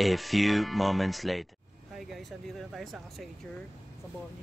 A few moments later. Hi guys, andito na tayo sa Accenture sa Bonnie.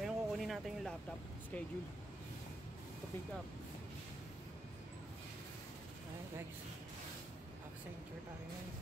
Ngayon kukunin natin yung laptop schedule to pick up. Ayan guys, Accenture tayo ngayon.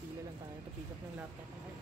Pipila lang tayo to pick up ng laptop natin.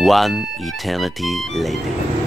One eternity later.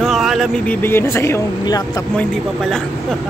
Yung akala may bibigyan na sa'yo yung laptop mo, hindi pa pala.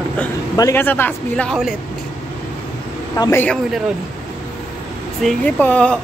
Balikan sa taas, pila ka ulit. Tambay ka muna ron. Sige po.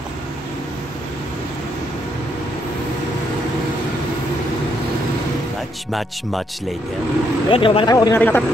Much, much, much later. Ayan, ginaba na tayo. Kunin natin laptop.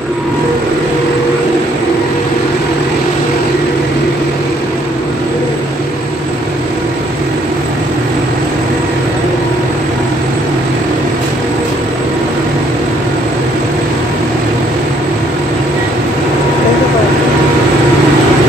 Thank you po.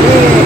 Yay!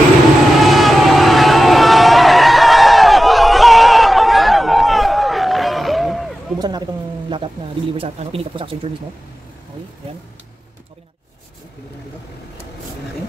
Bubuksan natin itong laptop na deliver sa, ano, pinikap po sa Accenture mismo. Okay, ayan. Open na natin. Deliver na dito. Open natin.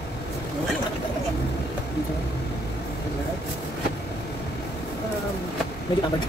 Dito. Um, medyo tampered.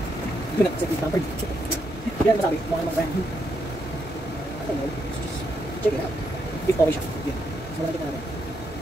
Yun na, second tampered. Na masabi, mga mga brand. I don't know. Just check it out. If okay siya. Yeah. So, malapit na natin.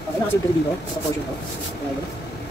Okay, nakaseal kasi dito sa portion ko. Kaya yun.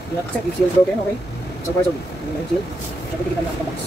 Yun na, accept if seal broken, okay? So far so good. Yun na yung seal. Siyempre, tikitan natin ang box.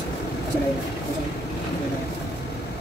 Kasi na yun na. Sorry. Yun na.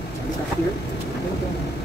So, this back here. Yun yung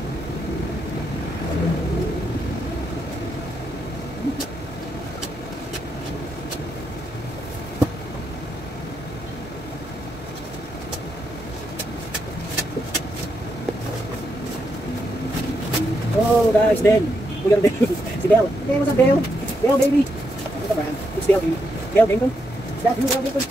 Oh, guys, Del. We got a Del. si Del. Hey, what's up, Del? Del, baby. What's up, man? It's Del, baby. Del Dinkum. Is that you, Del Dinkum?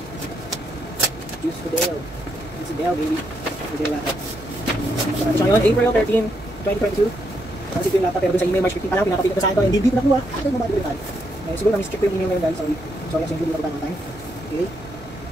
Juice for Del. It's a Del, baby. For Del laptop. So, ngayon, April 13, 2022. Kasi ito yung laptop, pero dun sa email, March 15 pa lang, pinapakita ko sa akin to, hindi dito nakuha. Yung mabati ko rin eh, siguro na-mischeck ko yung email ngayon, guys. Sorry. Sorry, kasi hindi ko nakuha time. Okay.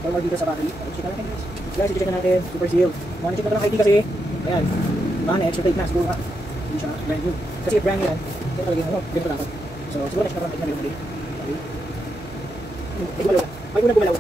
One more dito sa battery. Check natin, guys. Guys, check na natin. Super seal. Mga check na lang ID kasi. Ayan. Mga extra tape na, siguro nga. Hindi siya brand new. Kasi brand new yan, ito talaga yung ano, ganito dapat. So, siguro next na lang na rin ulit. Okay. May gumalaw na. May unang gumalaw.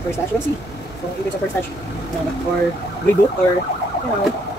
First touch, let's see. Kung if it's a first touch, ano or reboot, or, you know,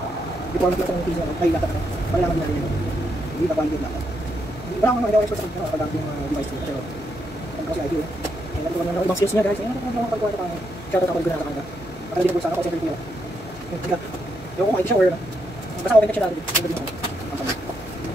before makita ng PC, ano, ay laptop na. Malalaman natin yun. Hindi na quality yung laptop. Hindi ba ako mga expert sa mga pag yung mga device ko, pero, ano kasi ID eh. Kaya nagkaroon na ng ibang skills niya guys. Ayan, ano pagkuha na kanya. Shoutout ako guna na kanya. Baka din po sana ako sa interview. Teka. Yung kung ID siya or ano. Basta open na siya natin. Sabi mo.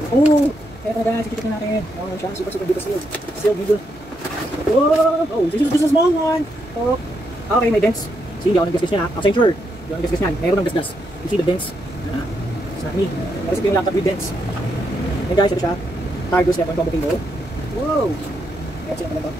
Oh! Ito na guys, ikitik natin. Oh, siya, super super duper sealed. Sealed video. Oh! Oh, this is, this is a small one. Oh. Okay, may dents. See, hindi ako nag-discuss niya ha. Accenture. Hindi ako nag-discuss niyan. Mayroon ng dasdas. You see the dents. Ah, sa me. Kasi ito yung laptop with dents. Hey guys, ito siya. Targus Step 1 combo cable. Wow! Kaya siya to.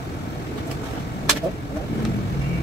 Ito.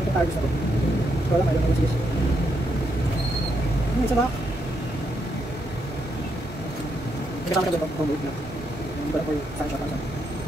Ito Targus na to. Ito lang, mayroon ako sige. Ano, isa ba? Hindi ka kami combo na. Hindi ko lang for fan shop.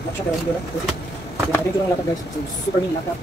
Lock siya pero hindi ko lang. Yan, ito yung laptop guys. So, super mini laptop.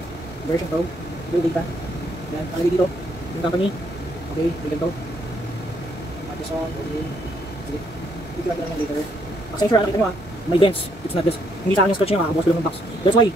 Version Pro. Dual data. Yan, palagi dito. Yung company. Okay, may ganito. Microsoft, okay. Sige. Hindi ko lang later. Accenture, nakita nyo ah, may dents. It's not this. Hindi sa akin yung scratch niya, makabukas ko lang ng box. That's why,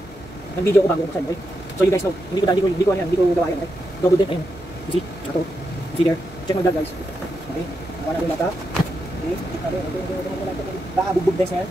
nag-video ko bago buksan, okay? So you guys know, hindi ko, hindi ko, hindi ko, ano yan, hindi ko gawa yan, okay? Double dent, ayun. You see? Ito. You see there? Check my vlog, guys. Okay? Nakuha natin yung laptop. Okay? Check natin. Okay, okay, okay, okay, okay. Baka bugbog dents na yan.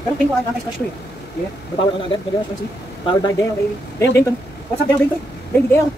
Pero tingin ko, anti-scratch to eh. Yeah? May-power on agad. Mayroon, see? Powered by Dell, baby. Dell Dinton. What's up, Dell Dinton? Baby Dell.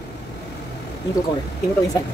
Intel core. Intel inside.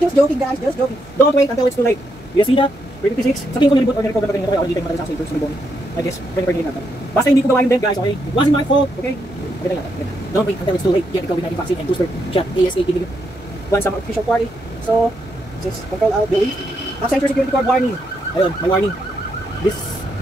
Just joking, guys. Just joking. Don't wait until it's too late. You see that? 356. Sabihin ko nilibot or nirecover na kanina kaya already tayo matala sa sa libong. I guess, pwede pwede natin. Basta hindi ko gawa yung dent, guys, okay? It wasn't my fault, okay? Okay na yan. Don't wait until it's too late. Get the COVID-19 vaccine and booster shot ASA giving you one summer official party. So, just control out Billy. Accenture security card warning. Ayun, my warning. This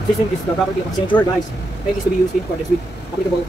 system is the property of Accenture, guys. And is to be used in accordance with applicable,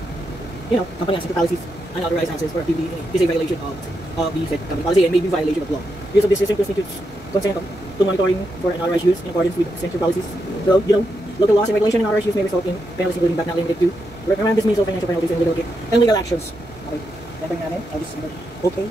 you know, company asset policies, unauthorized access or activity is a violation of, of the said company policy and may be violation of law. Use of this system constitutes consent to monitoring for unauthorized use in accordance with Accenture policies. So, you know, local laws and regulation unauthorized use may result in penalties including but not limited to reprimand, dismissal, financial penalties, and legal, and legal actions. Okay. I'll okay.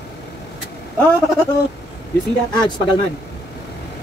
Oh! You see that? Ah, Ads, pagalman.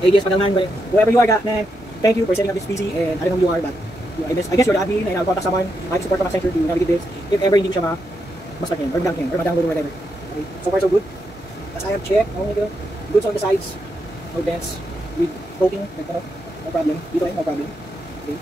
ABS Pagalman, whoever you are, God, man, thank you for setting up this PC, and I don't know who you are, but I guess, I guess you're the admin, and I'll contact someone, I support from Accenture to navigate this, if ever hindi siya ma, mas yan, or down yan, or ma-download or whatever. Okay, so far so good. As I have checked, only the goods on the sides, no dents, with coating, like, ano, no problem. Dito rin, no problem. Okay.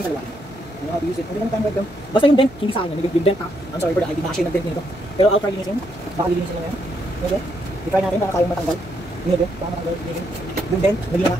Yung dalawa. I know how to use it. Hindi naman time daw. Basta yung dent, hindi sa akin. Yung, dent ha. I'm sorry for the ID. Baka siya nag-dent nito. Pero I'll try linisin. Baka lilinisin lang yan. Okay? I-try natin. Baka kayong matanggal. Hindi. Baka matanggal. Linisin. Yung dent, naging nga.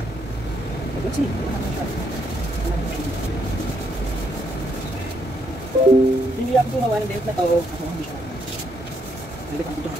Let's see. Hindi ako gumawa ng dent na to. Ako hindi siya. Pwede kang ito.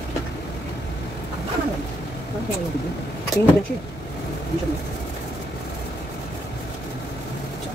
Tama naman. Ano kaya yung bigyan? Tingin dent siya. Hindi siya.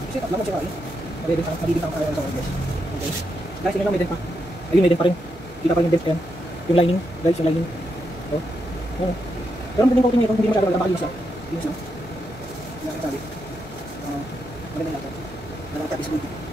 Kasi tatlo mo siya kain. Mabibig ang mabibig ang kaya sa guys. Okay. Guys, tingnan mo may dent pa. Ayun, may dent pa rin. Kita pa yung dent yan. Yung lining, guys, yung lining. Oh. Oh. Pero ang pwedeng coating nito, hindi masyado maganda. Malinis lang. Linis lang. Wala kang sabi. Uh, maganda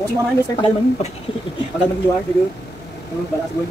lang. Nakakap is good. Kung si Mama Mr. Pagalman. Pagalman you are, dude. Oh, balas good.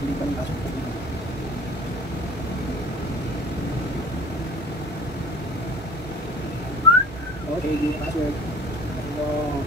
Hindi pa rin kaso. Okay, give me password. Oh.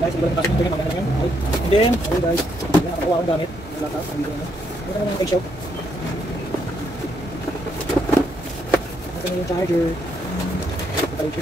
Guys, iba yung password ko maganda yan. Okay. And then, okay guys, yan, nakakuha akong gamit. Wala ka, hindi ko na. Ito naman yung egg shop. Ito yung charger. Ito yung.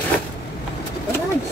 Oh, nice!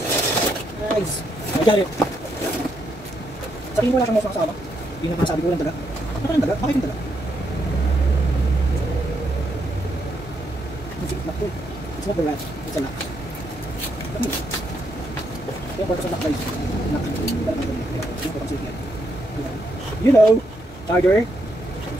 Nice! I got it. Sa tingin mo wala kang mas makasama. Yung nakasabi ko walang daga. Ano walang daga? Bakit yung daga? It's not. It's not the rat. It's a lock. Ano yun? Yung purpose of lock guys. Lock. You know, charger.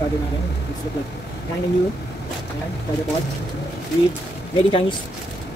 Charger natin. It's look like kind of new. Ayan, charger port. With made in Chinese.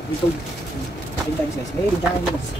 With. Made in Chinese guys. Made in Chinese.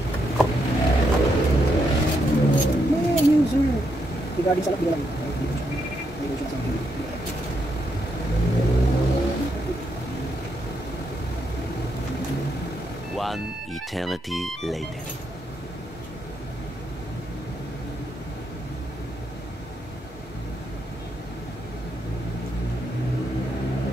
One eternity later.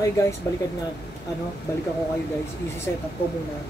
Okay guys, balikan na, ano, balikan ko kayo guys. Easy setup ko muna.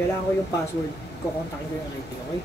Kailangan ko yung password. Kukontakin ko yung IP, okay?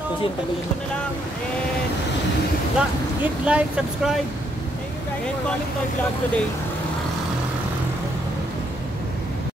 Kasi yung tagal na lang. And la- hit like, subscribe. And comment on vlog today.